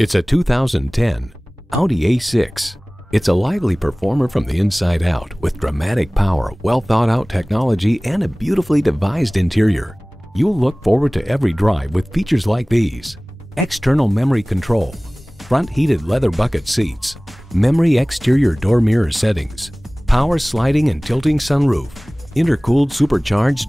It's a 2010 Audi A6. It's a lively performer from the inside out with dramatic power, well thought out technology, and a beautifully devised interior. You'll look forward to every drive with features like these. External memory control, front heated leather bucket seats, memory exterior door mirror settings, power sliding and tilting sunroof, intercooled supercharged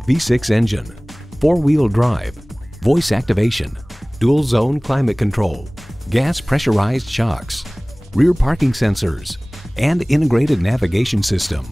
V6 engine, four-wheel drive, voice activation, dual zone climate control, gas pressurized shocks, rear parking sensors, and integrated navigation system.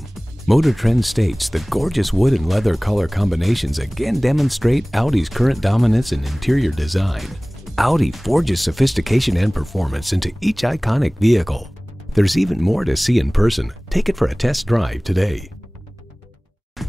Motor Trend states the gorgeous wood and leather color combinations again demonstrate Audi's current dominance in interior design. Audi forges sophistication and performance into each iconic vehicle. There's even more to see in person. Take it for a test drive today.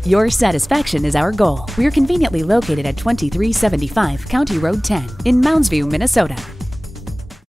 Your satisfaction is our goal. We're conveniently located at 2375 County Road 10 in Mounds View, Minnesota.